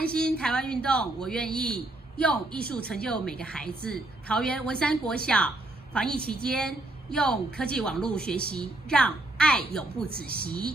安心台湾运动，我愿意用艺术成就每个孩子。桃园文山国小防疫期间，用科技网络学习，让爱永不止息。